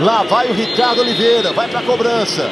Lá vai o Ricardo Oliveira, vai para a cobrança.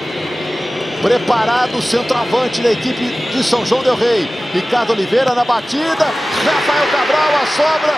Preparado o centroavante da equipe de São João Del Rei. Ricardo Oliveira na batida. Rafael Cabral, a sobra.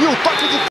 E o toque de